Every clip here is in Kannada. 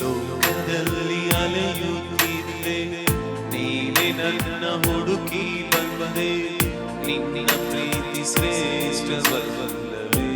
ಲೋಕದಲ್ಲಿ ಅಲೆಯುತ್ತಿದ್ದೆ. ನೀನೆ ನನ್ನ ಹುಡುಕಿ ಬಂದೆ. ನಿನ್ನ ಪ್ರೀತಿ ಶ್ರೇಷ್ಠವಲ್ಲವೇ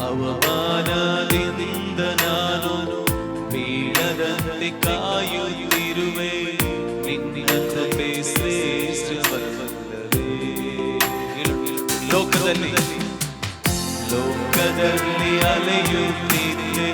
ಅವಮಾನದಿಂದ ನಾನು ಬೀಳದಂತೆ ಕಾಯುತ್ತಿರುವೆ. ನಿನ್ನ ಕೃಪೆ ಶ್ರೇಷ್ಠವಲ್ಲವೇ ಲೋಕದಲ್ಲಿ ಲೋಕದಲ್ಲಿ ಅಲೆಯುತ್ತಿದ್ದೆ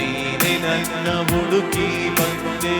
ನೀನೆ ನನ್ನ ಹುಡುಕಿ ಬಂದೆ.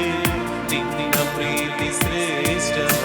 ನಿನ್ನ ಪ್ರೀತಿ ಶ್ರೇಷ್ಠವಲ್ಲವೇ.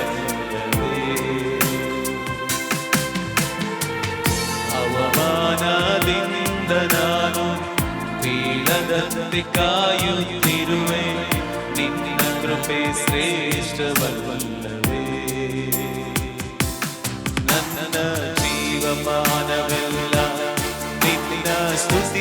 ಅವಮಾನದಿಂದ ನಾನು ಬೀಳದಂತೆ ಕಾಯುತ್ತಿರುವೆ. ನಿನ್ನ ಕೃಪೆ ಶ್ರೇಷ್ಠವಲ್ಲವೇ.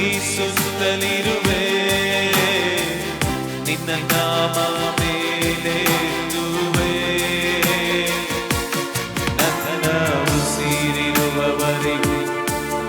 ಸ್ತುತಿಸುತ್ತಲಿರುವೆ ನಿನ್ನ ನಾಮ ಮೇಲೆ ನನ್ನ ಉಸಿರಿರುವವರಿಗೆ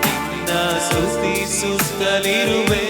ನಿನ್ನ ಸ್ತುತಿಸುತ್ತಲಿರುವೆ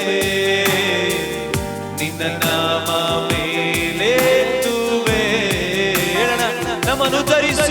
ನಿನ್ನ ನಾಮ ಮೇಲೆ ಹೇಳೋಣ. ನಮ್ಮನ್ನು ಧರಿಸು